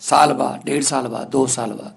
ਸਾਲ ਬਾਅਦ, ਡੇਢ ਸਾਲ ਬਾਅਦ 2 ਸਾਲ ਬਾਅਦ।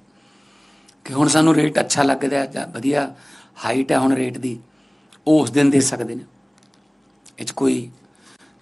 ਕਿ ਹੁਣ ਸਾਨੂੰ ਰੇਟ ਅੱਛਾ ਲੱਗਦਾ ਹੈ ਜਾਂ ਵਧੀਆ ਹਾਈਟ ਹੈ ਹੁਣ ਰੇਟ ਦੀ, ਉਹ ਉਸ ਦਿਨ ਦੇ ਸਕਦੇ ਨੇ। ਇਹ 'ਚ ਕੋਈ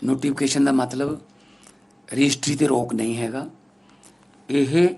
ਨੋਟੀਫਿਕੇਸ਼ਨ ਦਾ ਮਤਲਬ ਰਜਿਸਟਰੀ ਤੇ ਰੋਕ ਨਹੀਂ ਹੈਗਾ। ਇਹ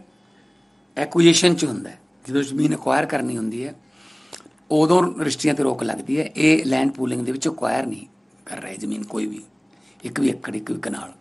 ਐਕੁਜੀਸ਼ਨ ਚ ਹੁੰਦਾ ਹੈ। ਜਦੋਂ ਜ਼ਮੀਨ ਅਕਵਾਇਰ ਕਰਨੀ ਹੁੰਦੀ ਹੈ, ਉਦੋਂ ਰਜਿਸਟਰੀਆਂ ਤੇ ਰੋਕ ਲੱਗਦੀ ਹੈ। ਇਹ ਲੈਂਡ ਪੂਲਿੰਗ ਦੇ ਵਿੱਚ ਅਕਵਾਇਰ ਨਹੀਂ ਕਰ ਰਹੇ ਜ਼ਮੀਨ ਕੋਈ ਵੀ। ਇੱਕ ਵੀ ਏਕੜ, ਇੱਕ ਵੀ ਕਨਾਲ।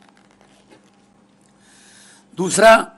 ਦੂਸਰਾ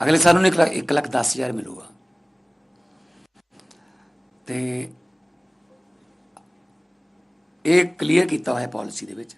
ਅਗਲੇ ਸਾਲ ਨੂੰ 1 ਲੱਖ 10 ਹਜ਼ਾਰ ਮਿਲੂਗਾ। ਤੇ ਇਹ ਕਲੀਅਰ ਕੀਤਾ ਹੋਇਆ ਪਾਲਿਸੀ ਦੇ ਵਿੱਚ।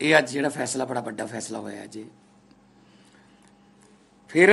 ਇਹ ਅੱਜ ਜਿਹੜਾ ਫੈਸਲਾ, ਬੜਾ ਵੱਡਾ ਫੈਸਲਾ ਹੋਇਆ ਅੱਜ ਫਿਰ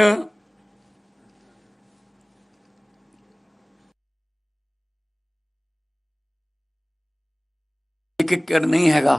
ਇੱਕ ਏਕੜ ਨਹੀਂ ਹੈਗਾ।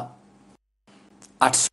800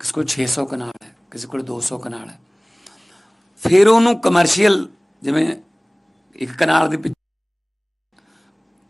ਕਿਸ ਕੋਲ 600 ਕਨਾਲ ਹੈ। ਕਿਸੇ ਕੋਲ 200 ਕਨਾਲ ਹੈ। ਫਿਰ ਉਹਨੂੰ ਕਮਰਸ਼ੀਅਲ ਜਿਵੇਂ ਇੱਕ ਕਨਾਲ ਦੇ ਪਿੱਛੇ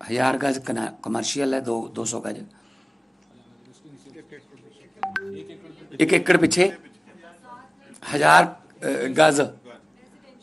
ਹਜ਼ਾਰ ਗਜ ਕਮਰਸ਼ੀਅਲ ਹੈ 2 200 ਗਜ। ਇੱਕ ਏਕੜ ਪਿੱਛੇ ਹਜ਼ਾਰ ਅ, ਗਜ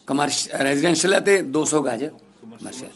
ਕਮਰਸ਼ੀਅਲ ਰੈਜ਼ੀਡੈਂਸ਼ੀਅਲ ਹੈ ਤੇ 200 ਗਜ ਕਮਰਸ਼ੀਅਲ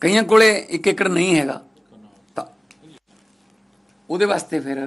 ਕਈਆਂ ਕੋਲੇ ਇੱਕ ਏਕੜ ਨਹੀਂ ਹੈਗਾ। ਤਾਂ ਉਹਦੇ ਵਾਸਤੇ ਫਿਰ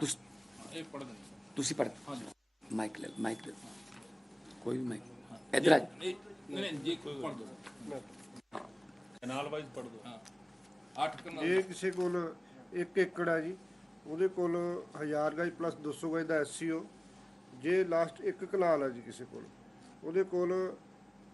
ਤੁਸ- ਤੁਸੀਂ ਪੜ ਮਾਈਕ ਲੈ ਮਾਈਕ ਲੈ ਕੋਈ ਵੀ ਮਾਈਕ ਇਧਰ ਆ ਨਹੀਂ ਨਹੀਂ ਜੀ ਕੋਈ ਪੜ ਦੋ ਕਨਾਲ ਵਾਈਜ਼ ਪੜ ਦੋ ਹਾਂ 8 ਕਨਾਲ ਜੇ ਕਿਸੇ ਕੋਲ 1 ਏਕੜ ਹੈ ਜੀ ਉਹਦੇ ਕੋਲ 1000 ਗਜ ਪਲੱਸ 200 ਗਜ ਦਾ ਐਸਸੀਓ ਜੇ ਲਾਸਟ ਇੱਕ ਕਨਾਲ ਹੈ ਜੀ ਕਿਸੇ ਕੋਲ ਉਹਦੇ ਕੋਲ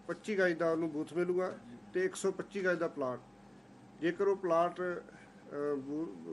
25 ਗਜ ਦਾ ਉਹਨੂੰ ਬੂਥ ਮਿਲੂਗਾ ਤੇ 125 ਗਜ ਦਾ ਪਲਾਟ ਜੇਕਰ ਉਹ ਪਲਾਟ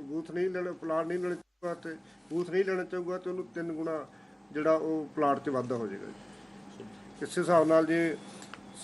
ਬੂਥ ਨਹੀਂ ਲੈਣਾ ਪਲਾਟ ਨਹੀਂ ਲੈਣਾ ਚਾਹੂਗਾ ਤੇ ਬੂਥ ਨਹੀਂ ਲੈਣਾ ਚਾਹੂਗਾ ਤੇ ਉਹਨੂੰ ਤਿੰਨ ਗੁਣਾ ਜਿਹੜਾ ਉਹ ਪਲਾਟ 'ਚ ਵਾਧਾ ਹੋ ਜਾਏਗਾ ਜੀ ਇਸੇ ਹਿਸਾਬ ਨਾਲ ਜੇ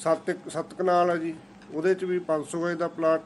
7 7 ਕਨਾਲ ਹੈ ਜੀ ਉਹਦੇ 'ਚ ਵੀ 500 ਗਜ ਦਾ ਪਲਾਟ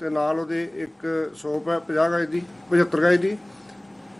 ਤੇ ਨਾਲ ਉਹਦੇ ਇੱਕ 100 50 ਗਜ ਦੀ 75 ਗਜ ਦੀ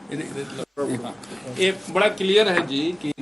ये बड़ा क्लियर है जी कि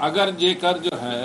अगर जेकर जो है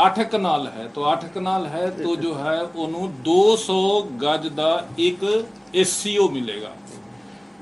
8 ਕਨਾਲ ਹੈ तो 8 ਕਨਾਲ ਹੈ तो जो है ਉਹਨੂੰ 200 ਗਜ ਦਾ ਇੱਕ ਐਸਸੀਓ ਮਿਲੇਗਾ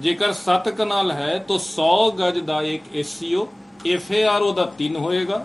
ਜੇਕਰ 7 ਕਨਾਲ ਹੈ तो 100 ਗਜ ਦਾ ਇੱਕ ਐਸਸੀਓ ਐਫਏਆਰ ਉਹਦਾ 3 ਹੋਏਗਾ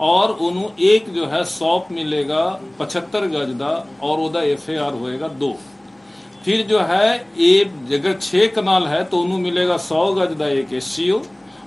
ਔਰ ਉਹਨੂੰ ਇੱਕ ਜੋ ਹੈ ਸੌਪ ਮਿਲੇਗਾ 75 ਗਜ ਦਾ ਔਰ ਉਹਦਾ ਐਫ ਆਰ ਹੋਏਗਾ 2 फिर जो है ये अगर छः कनाल है तो उन्हें मिलेगा सौ गज का एक एस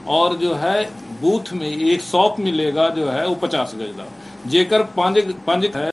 और जो है बूथ में एक सौप मिलेगा जो है वो पचास गज का जेकर पांच पांच है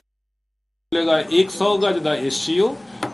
मिलेगा एक सौ गज का एस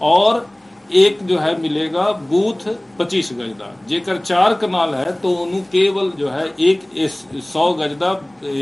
और एक जो है मिलेगा बूथ पच्चीस गज का जेकर चार कनाल है तो उन्हें केवल जो है एक एस सौ गज का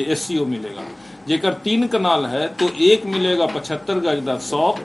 एस मिलेगा जेकर तीन कनाल है तो एक मिलेगा पचहत्तर गज का सौप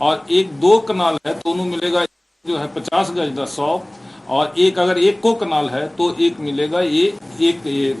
और एक दो कनाल है तो उन्हें मिलेगा जो है पचास गज का सौप और एक अगर एक को कनाल है तो एक मिलेगा ये एक ये,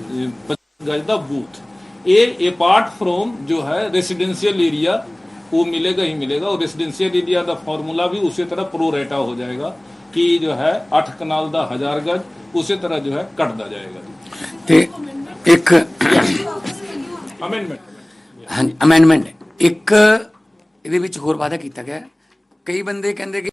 पचास गज का बूथ ये अपार्ट फ्रॉम जो है रेसिडेंशियल एरिया वो मिलेगा ही मिलेगा और रेसिडेंशियल एरिया का फार्मूला भी उसी तरह प्रो रेटा हो जाएगा कि जो है अठ कनाल का हजार गज उसी तरह जो है कटता जाएगा ਤੇ ਇੱਕ अमेंडमेंट ਹਾਂਜੀ ਅਮੈਂਡਮੈਂਟ ਇੱਕ ਇਹਦੇ ਵਿੱਚ ਹੋਰ ਵਾਅਦਾ ਕੀਤਾ ਗਿਆ ਹੈ। ਕਈ ਬੰਦੇ ਕਹਿੰਦੇ ਕਿ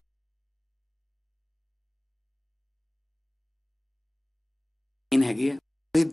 ਜ਼ਮੀਨ ਹੈਗੀ ਹੈ ਅਸੀਂ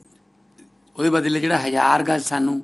ਉਹਦੇ ਬਦਲੇ ਜਿਹੜਾ 1000 ਗਜ ਸਾਨੂੰ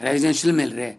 ਰੈਜ਼ੀਡੈਂਸ਼ੀਅਲ ਮਿਲ ਰਿਹਾ ਹੈ,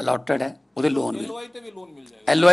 ਅਲੋਟਡ ਹੈ ਉਹਦੇ ਲੋਨ ਵੀ ਐਲਓਆਈ ਤੇ ਵੀ ਲੋਨ ਮਿਲ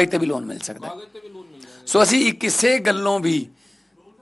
ਤੇ ਵੀ ਲੋਨ ਮਿਲ ਸਕਦਾ। ਸੋ ਅਸੀਂ ਕਿਸੇ ਗੱਲੋਂ ਵੀ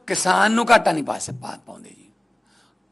ਕਿਸਾਨ ਨੂੰ ਘਾਟਾ ਨਹੀਂ ਪਾ ਪਾਉਂਦੇ ਜੀ।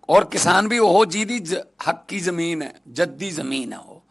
ਔਰ ਕਿਸਾਨ ਵੀ ਉਹ ਜਿਹਦੀ ਹੱਕ ਦੀ ਜ਼ਮੀਨ ਹੈ ਜੱਦੀ ਜ਼ਮੀਨ ਹੈ ਉਹ।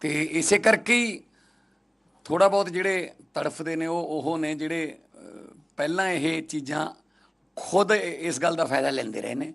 ਤੇ ਇਸੇ ਕਰਕੇ ਹੀ ਥੋੜਾ ਬਹੁਤ ਜਿਹੜੇ ਤੜਫਦੇ ਨੇ ਉਹ ਉਹ ਨੇ ਜਿਹੜੇ ਪਹਿਲਾਂ ਇਹ ਚੀਜ਼ਾਂ ਖੁਦ ਇਸ ਗੱਲ ਦਾ ਫਾਇਦਾ ਲੈਂਦੇ ਰਹੇ ਨੇ।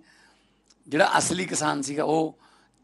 ਜਿਹੜਾ ਅਸਲੀ ਕਿਸਾਨ ਸੀਗਾ ਉਹ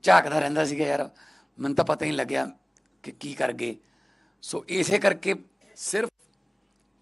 ਝਾਕਦਾ ਰਹਿੰਦਾ ਸੀਗਾ ਯਾਰ। ਮੈਨੂੰ ਤਾਂ ਪਤਾ ਹੀ ਲੱਗਿਆ ਕਿ ਕੀ ਕਰ ਗਏ? ਸੋ ਇਸੇ ਕਰਕੇ ਸਿਰਫ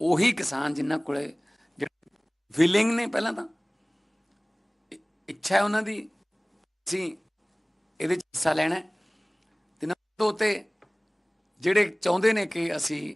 ਉਹੀ ਕਿਸਾਨ ਜਿਨ੍ਹਾਂ ਕੋਲੇ ਜਿਹੜੇ ਵਿਲਿੰਗ ਨੇ ਪਹਿਲਾਂ ਤਾਂ ਇੱਛਾ ਹੈ ਉਹਨਾਂ ਦੀ, ਅਸੀਂ ਇਹਦੇ ਚ ਹਿੱਸਾ ਲੈਣਾ ਹੈ। ਤੇ ਨੰਬਰ ਦੋ ਤੇ ਜਿਹੜੇ ਚਾਹੁੰਦੇ ਨੇ ਕਿ ਅਸੀਂ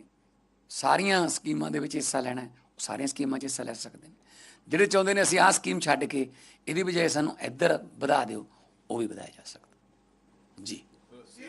ਸਾਰੀਆਂ ਸਕੀਮਾਂ ਦੇ ਵਿੱਚ ਹਿੱਸਾ ਲੈਣਾ ਹੈ, ਉਹ ਸਾਰੀਆਂ ਸਕੀਮਾਂ 'ਚ ਹਿੱਸਾ ਲੈ ਸਕਦੇ ਨੇ। ਜਿਹੜੇ ਚਾਹੁੰਦੇ ਨੇ ਅਸੀਂ ਆਹ ਸਕੀਮ ਛੱਡ ਕੇ ਇਹਦੀ ਬਜਾਏ ਸਾਨੂੰ ਇੱਧਰ ਵਧਾ ਦਿਓ, ਉਹ ਵੀ ਵਧਾਇਆ ਜਾ ਸਕਦਾ। ਜੀ।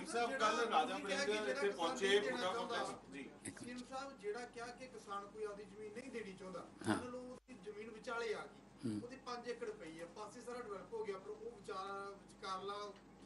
ਸਾਹਿਬ ਕੱਲ ਰਾਜਾ ਵੜਿੰਗ ਇੱਥੇ ਪਹੁੰਚੇ ਬੂਟਾ ਕੰਪਲੈਕਸ ਜੀ। ਸੀਮ ਸਾਹਿਬ ਜਿਹੜਾ ਕਿਹਾ ਕਿ ਕਿਸਾਨ ਕੋਈ ਆਪਦੀ ਜ਼ਮੀਨ ਨਹੀਂ ਦੇਣੀ ਚਾਹੁੰਦਾ ਉਹਨਾਂ ਨੂੰ ਉਹਦੀ ਜ਼ਮੀਨ ਵਿਚਾਲੇ ਆ ਗਈ। ਉਹਦੀ 5 ਏਕੜ ਪਈ ਹੈ ਪਾਸੇ ਸਾਰਾ ਡਿਵੈਲਪ ਹੋ ਗਿਆ ਪਰ ਉਹ ਵਿਚਾਰਾ ਵਿਚਕਾਰਲਾ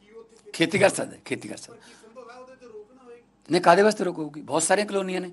ਕੀ ਉੱਥੇ ਖੇਤੀ ਕਰ ਸਕਦਾ ਖੇਤੀ ਕਰ ਸਕਦਾ। ਕੀ ਸੰਭਵ ਹੈ ਉਹਦੇ ਤੇ ਰੋਕ ਨਾ ਹੋਏਗੀ ਨੇ ਕਾਦੇ ਵਾਸਤੇ ਰੋਕੂਗੀ ਬਹੁਤ ਸਾਰੀਆਂ ਕਲੋਨੀਆਂ ਨੇ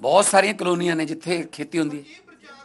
ਬਹੁਤ ਸਾਰੀਆਂ ਕਲੋਨੀਆਂ ਨੇ ਜਿੱਥੇ ਖੇਤੀ ਹੁੰਦੀ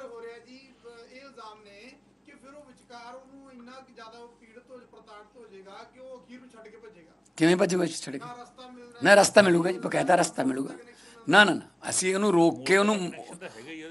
ਹੋ ਰਿਹਾ ਜੀ ਅਹ ਇਹ ਇਲਜ਼ਾਮ ਨੇ ਕਿ ਫਿਰ ਉਹ ਵਿਚਕਾਰ ਉਹਨੂੰ ਇੰਨਾ ਕਿ ਜ਼ਿਆਦਾ ਪੀੜਤ ਹੋ ਪ੍ਰਤਾੜਿਤ ਹੋ ਜਾਏਗਾ ਕਿ ਉਹ ਅਖੀਰ ਨੂੰ ਛੱਡ ਕੇ ਭੱਜੇਗਾ ਕਿਵੇਂ ਭੱਜੂਗਾ ਛੱਡ ਕੇ ਨਾ ਰਸਤਾ ਮਿਲੂਗਾ ਜੀ ਬਕਾਇਦਾ ਰਸਤਾ ਮਿਲੂਗਾ। ਨਾ ਨਾ ਨਾ ਅਸੀਂ ਉਹਨੂੰ ਰੋਕ ਕੇ ਉਹਨੂੰ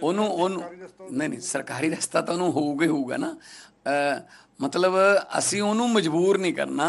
ਉਹਨੂੰ ਉਹਨੂੰ ਨਹੀਂ ਨਹੀਂ ਸਰਕਾਰੀ ਰਸਤਾ ਤਾਂ ਉਹਨੂੰ ਹੋਊਗਾ ਹੀ ਹੋਊਗਾ ਨਾ। ਮਤਲਬ ਅਸੀਂ ਉਹਨੂੰ ਮਜਬੂਰ ਨਹੀਂ ਕਰਨਾ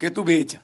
ਕਿ ਤੂੰ ਵੇਚ।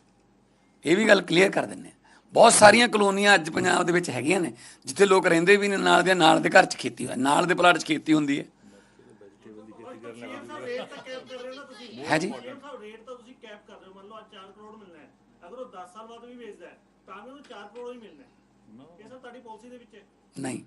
ਇਹ ਵੀ ਗੱਲ ਕਲੀਅਰ ਕਰ ਦਿੰਨੇ। ਬਹੁਤ ਸਾਰੀਆਂ ਕਲੋਨੀਆਂ ਅੱਜ ਪੰਜਾਬ ਦੇ ਵਿੱਚ ਹੈਗੀਆਂ ਨੇ ਜਿੱਥੇ ਲੋਕ ਰਹਿੰਦੇ ਵੀ ਨੇ ਨਾਲ ਦੇ ਨਾਲ ਦੇ ਘਰ 'ਚ ਖੇਤੀ ਹੋਇਆ ਨਾਲ ਦੇ ਪਲਾਟ 'ਚ ਖੇਤੀ ਹੁੰਦੀ ਹੈ। ਹੋ ਜੀ। ਰੇਟ ਤਾਂ ਤੁਸੀਂ ਕੈਪ ਕਰ ਰਹੇ ਹੋ ਮੰਨ ਲਓ ਅੱਜ 4 ਕਰੋੜ ਮਿਲਣਾ ਹੈ। ਅਗਰ ਉਹ 10 ਸਾਲ ਬਾਅਦ ਵੀ ਵੇਚਦਾ ਹੈ ਤਾਂ ਵੀ ਉਹਨੂੰ 4 ਕਰੋੜ ਹੀ ਮਿਲਣਾ ਹੈ। ਇਹ ਸਭ ਤੁਹਾਡੀ ਪਾਲਿਸੀ ਦੇ ਵਿੱਚ ਹੈ? ਨਹੀਂ।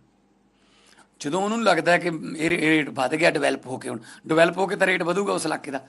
ਜਦੋਂ ਉਹਨੂੰ ਲੱਗਦਾ ਹੈ ਕਿ ਇਹ ਰੇਟ ਵੱਧ ਗਿਆ ਡਿਵੈਲਪ ਹੋ ਕੇ ਹੁਣ ਡਿਵੈਲਪ ਹੋ ਕੇ ਤਾਂ ਰੇਟ ਵਧੂਗਾ ਉਸ ਇਲਾਕੇ ਦਾ।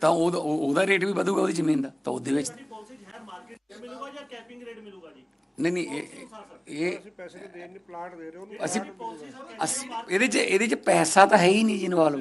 ਤਾਂ ਉਹਦਾ ਉਹ- ਉਹਦਾ ਰੇਟ ਵੀ ਵਧੂਗਾ ਉਹਦੀ ਜ਼ਮੀਨ ਦਾ ਤਾਂ ਉਹਦੇ ਵਿੱਚ ਤੁਹਾਡੀ ਪਾਲਿਸੀ 'ਚ ਹੈ ਮਾਰਕੀਟ ਰੇਟ ਮਿਲੂਗਾ ਜਾਂ ਕੈਪਿੰਗ ਰੇਟ ਮਿਲੂਗਾ ਜੀ? ਨਹੀਂ ਨਹੀਂ ਇਹ ਇਹ ਅਸੀਂ ਪੈਸੇ ਤੇ ਦੇਣ ਨਹੀਂ ਪਲਾਟ ਦੇ ਰਹੇ ਉਹਨੂੰ ਅਸੀਂ ਪਾਲਿਸੀ ਸਭ ਅਸੀਂ ਇਹਦੇ 'ਚ ਇਹਦੇ 'ਚ ਪੈਸਾ ਤਾਂ ਹੈ ਹੀ ਨਹੀਂ ਜੀ ਇਨਵੋਲਵ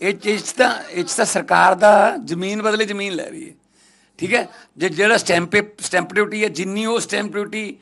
ਇਹ 'ਚ- ਇਹ 'ਚ ਤਾਂ ਇਹ 'ਚ ਤਾਂ ਸਰਕਾਰ ਦਾ ਜ਼ਮੀਨ ਬਦਲੇ ਜ਼ਮੀਨ ਲੈ ਰਹੀ ਹੈ। ਠੀਕ ਹੈ? ਜੇ ਜਿਹੜਾ ਸਟੈਂਪ ਸਟੈਂਪ ਡਿਊਟੀ ਹੈ ਜਿੰਨੀ ਉਹ ਸਟੈਂਪ ਡਿਊਟੀ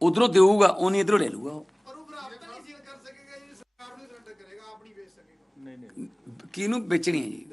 ਉਧਰੋਂ ਦੇਊਗਾ ਉਨੀ ਇਧਰੋਂ ਲੈ ਲੂਗਾ ਉਹ। ਪਰ ਉਹ ਬਰਾਬਰ ਨਹੀਂ ਸੀਲ ਕਰ ਸਕੇਗਾ ਜੀ ਸਰਕਾਰ ਨੂੰ ਸਰੈਂਡਰ ਕਰੇਗਾ ਆਪ ਨਹੀਂ ਵੇਚ ਸਕੇਗਾ। ਕਿਹਨੂੰ ਵੇਚਣੀ ਹੈ ਜੀ?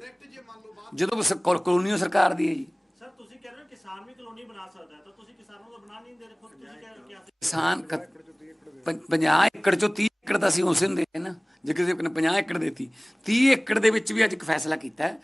ਜਦੋਂ ਸ- ਕੋ- ਕਲੋਨੀਓ ਸਰਕਾਰ ਦੀ ਹੈ ਜੀ। ਸਰ ਤੁਸੀਂ ਕਹਿ ਰਹੇ ਹੋ ਕਿਸਾਨ ਵੀ ਕਲੋਨੀ ਬਣਾ ਸਕਦਾ ਹੈ ਤਾਂ ਤੁਸੀਂ ਕਿਸਾਨਾਂ ਨੂੰ ਬਣਾ ਨਹੀਂ ਦੇ ਰਹੇ ਖੁਦ ਤੁਸੀਂ ਸੀ ਕਿਸਾਨ ਕ- 50 ਏਕੜ ਚੋਂ 30 ਏਕੜ ਤਾਂ ਅਸੀਂ ਉਸੇ ਨੂੰ ਦੇ ਨਾ। ਜੇ ਕਿਸੇ ਨੇ 50 ਏਕੜ ਦੇਤੀ 30 ਏਕੜ ਦੇ ਵਿੱਚ ਵੀ ਅੱਜ ਇੱਕ ਫੈਸਲਾ ਕੀਤਾ ਹੈ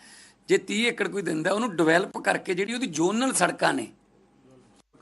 ਜੇ 30 ਏਕੜ ਕੋਈ ਦਿੰਦਾ, ਉਹਨੂੰ ਡਿਵੈਲਪ ਕਰਕੇ ਜਿਹੜੀ ਉਹਦੀ ਜ਼ੋਨਲ ਸੜਕਾਂ ਨੇ,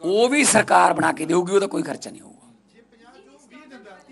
ਉਹ ਵੀ ਸਰਕਾਰ ਬਣਾ ਕੇ ਦੇਊਗੀ, ਉਹਦਾ ਕੋਈ ਖਰਚਾ ਨਹੀਂ ਹੋਊਗਾ।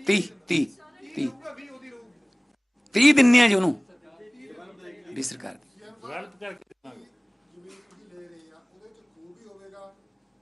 30 30 30 30 ਦਿੰਨੇ ਆ ਜੀ ਉਹਨੂੰ ਦੀ ਸਰਕਾਰ ਦੀ ਡਿਵੈਲਪ ਕਰਕੇ ਦੇਵਾਂਗੇ ਜ਼ਮੀਨ ਤੁਸੀਂ ਲੈ ਰਹੇ ਆ ਉਹਦੇ ਚ ਖੂਹ ਵੀ ਹੋਵੇਗਾ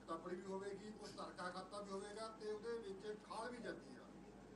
ਤਪੜੀ ਵੀ ਹੋਵੇਗੀ ਉਸ ਧਰਕਾ ਖਾਤਾ ਵੀ ਹੋਵੇਗਾ ਤੇ ਉਹਦੇ ਵਿੱਚ ਖਾਲ ਵੀ ਜਾਂਦੀ ਆ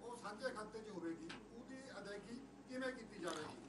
ਉਹ ਸਾਂਝੇ ਖਾਤੇ 'ਚ ਹੋਵੇਗੀ ਉਹਦੀ ਅਦਾਇਗੀ ਕਿਵੇਂ ਕੀਤੀ ਜਾਵੇਗੀ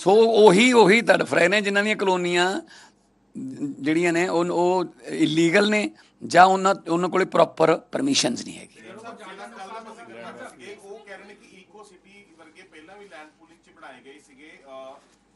ਸੋ ਉਹੀ ਉਹੀ ਤੜਫ ਰਹੇ ਨੇ ਜਿਨ੍ਹਾਂ ਦੀਆਂ ਕਲੋਨੀਆਂ ਜਿਹੜੀਆਂ ਨੇ ਉਹ ਉਹ ਇਲੀਗਲ ਨੇ ਜਾਂ ਉਹਨਾਂ ਉਹਨਾਂ ਕੋਲੇ ਪ੍ਰੋਪਰ ਪਰਮਿਸ਼ਨਸ ਨਹੀਂ ਹੈਗੀ। ਉਹ ਕਹਿ ਰਹੇ ਨੇ ਕਿ ਈਕੋ ਸਿਟੀ ਵਰਗੇ ਪਹਿਲਾਂ ਵੀ ਲੈਂਡ ਪੂਲਿੰਗ ਚ ਬਣਾਏ ਗਏ ਸੀਗੇ।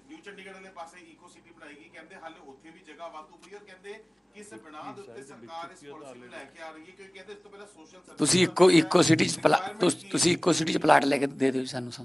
ਨਿਊ ਚੰਡੀਗੜ੍ਹ ਵਾਲੇ ਪਾਸੇ ਈਕੋ ਸਿਟੀ ਬਣਾਈ ਗਈ। ਕਹਿੰਦੇ ਹਾਲੇ ਉੱਥੇ ਵੀ ਜਗ੍ਹਾ ਵਾਧੂ ਪਈ ਔਰ ਕਹਿੰਦੇ ਕਿਸ ਬਣਾ ਦੇ ਉੱਤੇ ਸਰਕਾਰ ਇਸ ਪਾਲਿਸੀ ਨੂੰ ਲੈ ਕੇ ਆ ਰਹੀ ਹੈ ਕਿਉਂਕਿ ਕਹਿੰਦੇ ਇਸ ਤੋਂ ਪਹਿਲਾਂ ਸੋਸ਼ਲ ਤੁਸੀਂ ਇੱਕੋ ਇੱਕੋ ਸਿਟੀ ਚ ਤੁਸ- ਤੁਸੀਂ ਇੱਕੋ ਸਿਟੀ ਚ ਪਲਾਟ ਲੈ ਕੇ ਦੇ ਦਿਓ ਸਾਨੂੰ ਸਾ।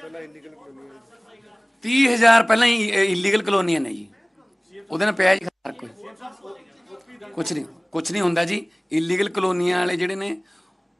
30000 ਪਹਿਲਾਂ ਹੀ ਇਲੀਗਲ ਕਲੋਨੀਆਂ ਨੇ ਜੀ। ਉਹਦੇ ਨਾਲ ਪਿਆ ਜੀ ਫ਼ਰਕ ਕੋਈ। ਕੁਝ ਨਹੀਂ ਕੁਝ ਨਹੀਂ ਹੁੰਦਾ ਜੀ। ਇਲੀਗਲ ਕਲੋਨੀਆਂ ਵਾਲੇ ਜਿਹੜੇ ਨੇ,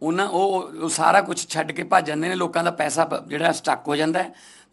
ਉਹਨਾਂ ਉਹ ਸਾਰਾ ਕੁਝ ਛੱਡ ਕੇ ਭੱਜ ਜਾਂਦੇ ਨੇ। ਲੋਕਾਂ ਦਾ ਪੈਸਾ ਜਿਹੜਾ ਸਟਕ ਹੋ ਜਾਂਦਾ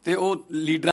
ਤੇ ਉਹ ਲੀਡਰਾਂ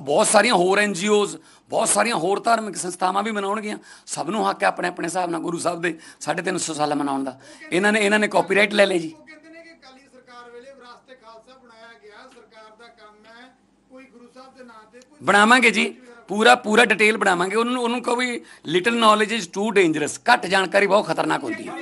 ਬਹੁਤ ਸਾਰੀਆਂ ਹੋਰ ਐਨਜੀਓਜ਼ ਬਹੁਤ ਸਾਰੀਆਂ ਹੋਰ ਧਾਰਮਿਕ ਸੰਸਥਾਵਾਂ ਵੀ ਮਨਾਉਣਗੀਆਂ। ਸਭ ਨੂੰ ਹੱਕ ਹੈ ਆਪਣੇ ਆਪਣੇ ਹਿਸਾਬ ਨਾਲ ਗੁਰੂ ਸਾਹਿਬ ਦੇ 350 ਸਾਲ ਮਨਾਉਣ ਦਾ। ਇਹਨਾਂ ਨੇ ਇਹਨਾਂ ਨੇ ਕਾਪੀਰਾਈਟ ਲੈ ਲਏ ਜੀ। ਉਹ ਕਹਿੰਦੇ ਨੇ ਕਿ ਕਾਲੀ ਸਰਕਾਰ ਵੇਲੇ ਵਿਰਾਸਤੇ ਖਾਲਸਾ ਬਣਾਇਆ ਗਿਆ ਸਰਕਾਰ ਦਾ ਕੰਮ ਹੈ ਕੋਈ ਗੁਰੂ ਸਾਹਿਬ ਦੇ ਨਾਂ ਤੇ ਕੋਈ ਬਣਾਵਾਂਗੇ ਜੀ। ਪੂਰਾ ਪੂਰਾ ਡਿਟੇਲ ਬਣਾਵਾਂਗੇ। ਉਹਨੂੰ ਉਹਨੂੰ ਕਹੋ ਵੀ little knowledge is too dangerous ਘੱਟ ਜਾਣਕਾਰੀ ਬਹੁਤ ਖਤਰਨਾਕ ਹੁੰਦੀ ਹੈ।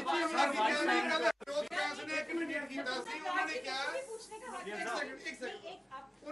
ਕੀਤਾ ਸੀ ਉਹਨਾਂ ਨੇ? ਕਿਹਾ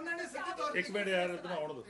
ਇੱਕ ਸੈਕਿੰਡ ਇੱਕ ਸੈਕਿੰਡ ਉਹਨਾਂ ਨੇ ਸਿੱਧੇ ਤੌਰ ਇੱਕ ਮਿੰਟ ਯਾਰ ਬਣਾਉਣ ਦੋ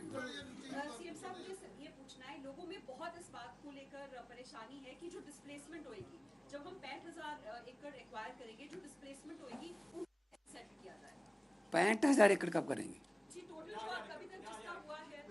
सीएम साहब मुझे ये पूछना है लोगों में बहुत इस बात को लेकर परेशानी है कि जो डिस्प्लेसमेंट होएगी जब हम पैंठ हजार एकड़ एक्वायर करेंगे जो डिस्प्लेसमेंट होएगी उनको सेट किया जाएगा पैंठ हजार एकड़ कब करेंगे जी टोटल जो आपका अभी तक जिसका हुआ है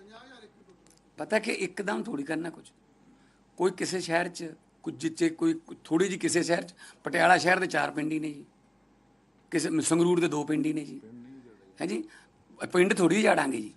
ਪਤਾ ਕਿ ਇੱਕਦਮ ਥੋੜੀ ਕਰਨਾ ਕੁਝ ਕੋਈ ਕਿਸੇ ਸ਼ਹਿਰ 'ਚ ਕੁਝ ਜਿੱਚੇ ਕੋਈ ਥੋੜੀ ਜੀ ਕਿਸੇ ਸ਼ਹਿਰ 'ਚ ਪਟਿਆਲਾ ਸ਼ਹਿਰ ਦੇ ਚਾਰ ਪਿੰਡ ਹੀ ਨੇ ਜੀ ਕਿਸੇ ਸੰਗਰੂਰ ਦੇ ਦੋ ਪਿੰਡ ਹੀ ਨੇ ਜੀ ਹੈ ਜੀ ਪਿੰਡ ਥੋੜੀ ਜਾੜਾਂਗੇ ਜੀ।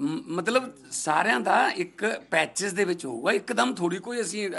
ਮ- ਮਤਲਬ ਸਾਰਿਆਂ ਦਾ ਇੱਕ ਪੈਚਸ ਦੇ ਵਿੱਚ ਹੋਊਗਾ। ਇੱਕਦਮ ਥੋੜੀ ਕੋਈ ਅਸੀਂ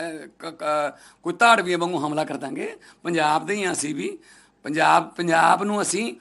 ਕੋਈ ਧਾੜਵੀਆਂ ਵਾਂਗੂ ਹਮਲਾ ਕਰ ਦਾਂਗੇ। ਪੰਜਾਬ ਦੇ ਹੀ ਹਾਂ ਅਸੀਂ ਵੀ। ਪੰਜਾਬ ਪੰਜਾਬ ਨੂੰ ਅਸੀਂ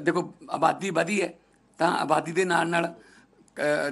ਦੇਖੋ ਆਬਾਦੀ ਵਧੀ ਹੈ, ਤਾਂ ਆਬਾਦੀ ਦੇ ਨਾਲ ਨਾਲ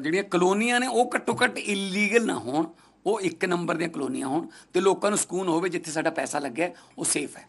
ਜਿਹੜੀਆਂ ਕਲੋਨੀਆਂ ਨੇ, ਉਹ ਘੱਟੋ ਘੱਟ ਇਲੀਗਲ ਨਾ ਹੋਣ। ਉਹ ਇੱਕ ਨੰਬਰ ਦੀਆਂ ਕਲੋਨੀਆਂ ਹੋਣ ਤੇ ਲੋਕਾਂ ਨੂੰ ਸਕੂਨ ਹੋਵੇ ਜਿੱਥੇ ਸਾਡਾ ਪੈਸਾ ਲੱਗਿਆ, ਉਹ ਸੇਫ ਹੈ।